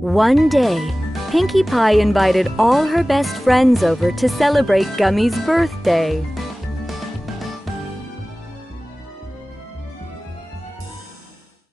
One day, Pinkie Pie invited all her best friends over to celebrate Gummy's birthday.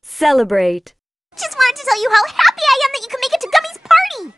Celebrate! Just wanted to tell you how happy I am that you can make it to Gummy's party!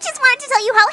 Just wanted to tell you how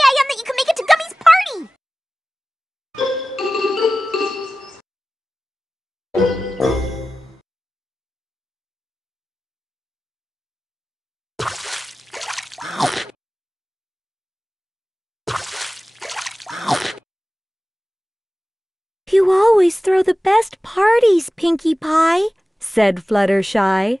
always throw the best parties, Pinkie Pie, said Fluttershy.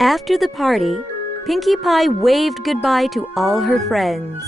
After the party, Pinkie Pie waved goodbye to all her friends.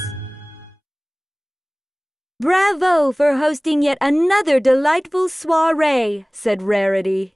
Bravo for hosting yet another delightful soiree, said Rarity.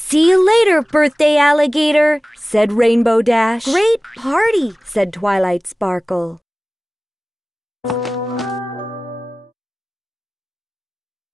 See you later, birthday alligator, said Rainbow Dash. Great party, said Twilight Sparkle.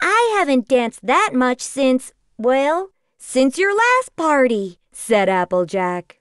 I haven't danced that much since, well, since your last party, said Applejack.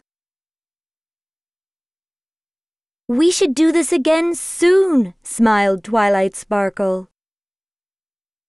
We should do this again soon, smiled Twilight Sparkle.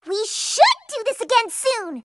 We should do this again soon!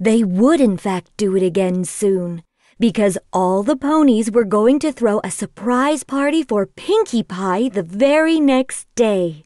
They would, in fact, do it again soon, because all the ponies were going to throw a surprise party for Pinkie Pie the very next day.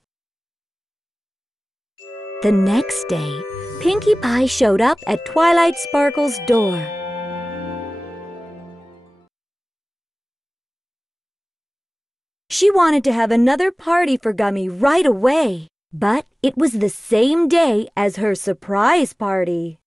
The next day, Pinkie Pie showed up at Twilight Sparkle's door. She wanted to have another party for Gummy right away, but it was the same day as her surprise party.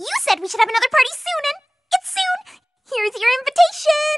You said we should have another party soon, and it's soon! Here's your invitation!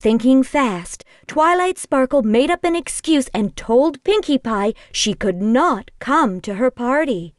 Thinking fast, Twilight Sparkle made up an excuse and told Pinkie Pie she could not come to her party.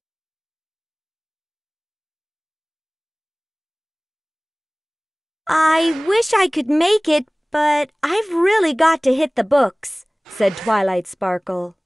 I wish I could make it, but I've really got to hit the books, said Twilight Sparkle.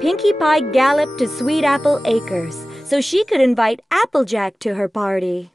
Pinkie Pie galloped to Sweet Apple Acres so she could invite Applejack to her party.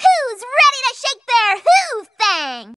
Who's ready to shake their hoof thing?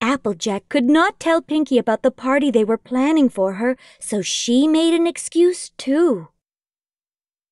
Applejack could not tell Pinkie about the party they were planning for her, so she made an excuse too.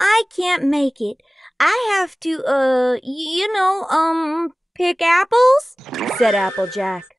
I can't make it. I have to, uh, you know, um, pick apples, said Applejack.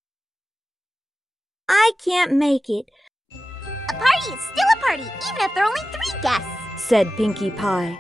I can't make it, A party is still a party, even if there are only three guests. said Pinkie Pie.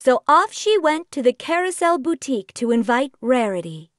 So off she went to the Carousel Boutique to invite Rarity.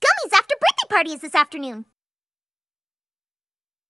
Gummy's after birthday party is this afternoon.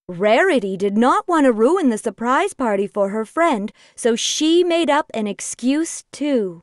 Rarity did not want to ruin the surprise party for her friend, so she made up an excuse too.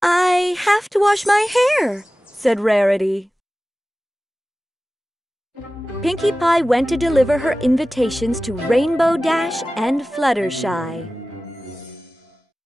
I have to wash my hair, said Rarity. Pinkie Pie went to deliver her invitations to Rainbow Dash and Fluttershy.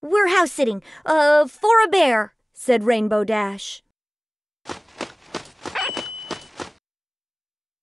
We're house sitting, uh, for a bear, said Rainbow Dash.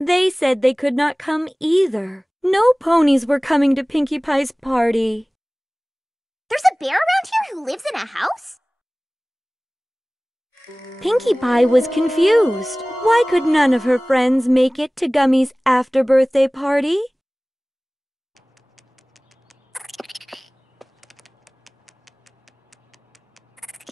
They said they could not come either. No ponies were coming to Pinkie Pie's party. There's a bear around here who lives in a house? Pinkie Pie was confused. Why could none of her friends make it to Gummy's after birthday party?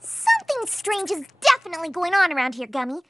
Something strange is definitely going on around here, Gummy.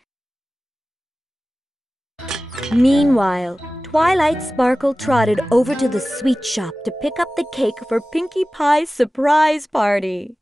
Meanwhile, Twilight Sparkle trotted over to the sweet shop to pick up the cake for Pinkie Pie's surprise party.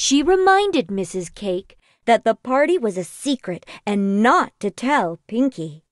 She reminded Mrs. Cake that the party was a secret and not to tell Pinkie.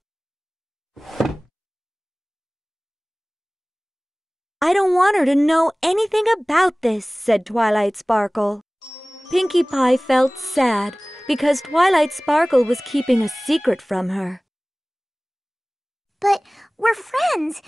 I don't want her to know anything about this, said Twilight Sparkle. Pinkie Pie felt sad because Twilight Sparkle was keeping a secret from her. But we're friends.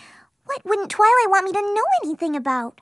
What wouldn't Twilight want me to know anything about?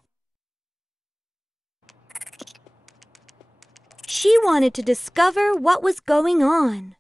She wanted to discover what was going on.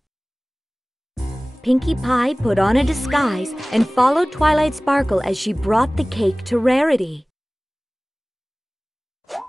Pinkie Pie put on a disguise and followed Twilight Sparkle as she brought the cake to Rarity.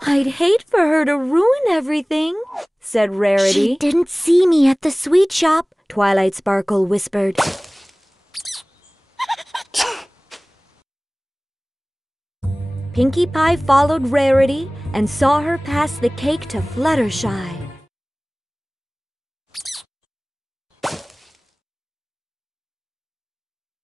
I'd hate for her to ruin everything, said Rarity. She didn't see me at the sweet shop, Twilight Sparkle whispered. Pinkie Pie followed Rarity and saw her pass the cake to Fluttershy.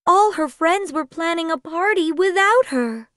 All her friends were planning a party without her.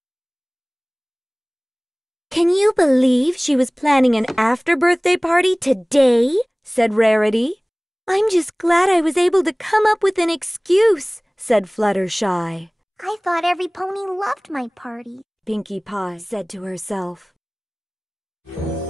Can you believe she was planning an after-birthday party today? said Rarity. I'm just glad I was able to come up with an excuse, said Fluttershy. I thought every pony loved my party. Pinkie Pie said to herself.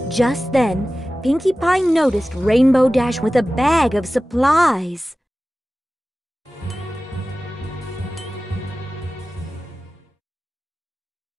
Just then, Pinkie Pie noticed Rainbow Dash with a bag of supplies.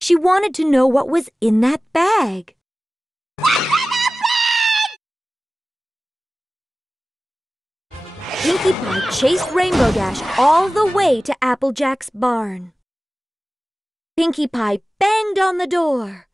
She wanted to know what was in that bag. Pinkie Pie chased Rainbow Dash all the way to Applejack's barn. Pinkie Pie banged on the door.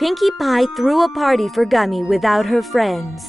Pinkie Pie threw a party for Gummy without her friends.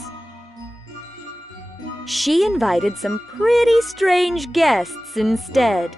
She invited some pretty strange guests instead.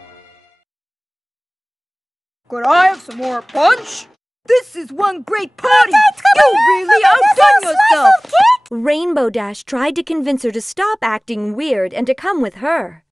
Could I have some more punch? This is one great party! You really outdone yourself! Rainbow Dash tried to convince her to stop acting weird and to come with her.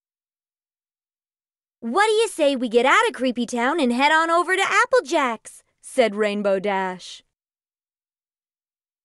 What do you say we get out of Creepy Town and head on over to Applejack's? said Rainbow Dash.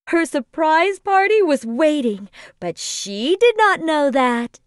Her surprise party was waiting, but she did not know that.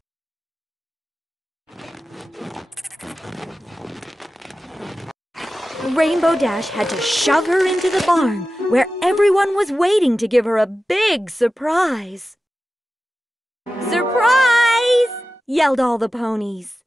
Rainbow Dash had to shove her into the barn, where everyone was waiting to give her a big surprise. Surprise! yelled all the ponies.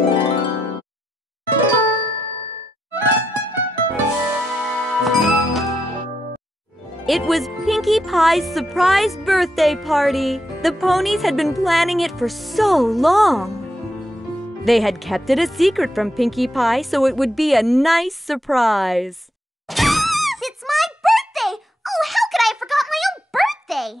It was Pinkie Pie's surprise birthday party. The ponies had been planning it for so long. They had kept it a secret from Pinkie Pie so it would be a nice surprise. it's my birthday! Oh, how could I have forgotten my own birthday?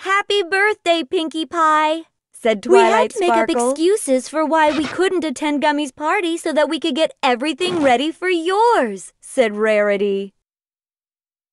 Happy birthday, Pinkie Pie! said Twilight We had to Sparkle. make up excuses for why we couldn't attend Gummy's party so that we could get everything ready for yours, said Rarity.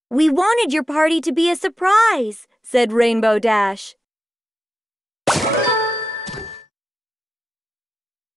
We wanted your party to be a surprise, said Rainbow Dash.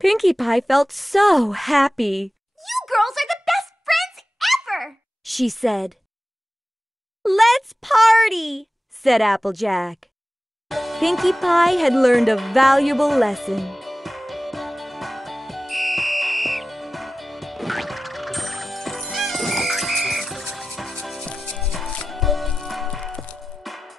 Pinkie Pie felt so happy. You girls are the best friends ever, she said. Let's party, said Applejack. Pinkie Pie had learned a valuable lesson.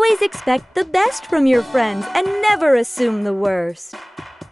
Always expect the best from your friends and never assume the worst.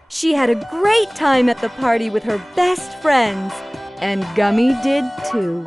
She had a great time at the party with her best friends, and Gummy did too.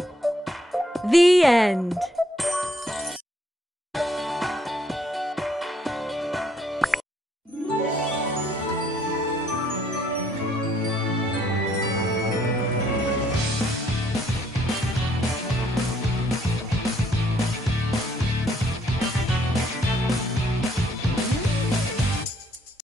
The end.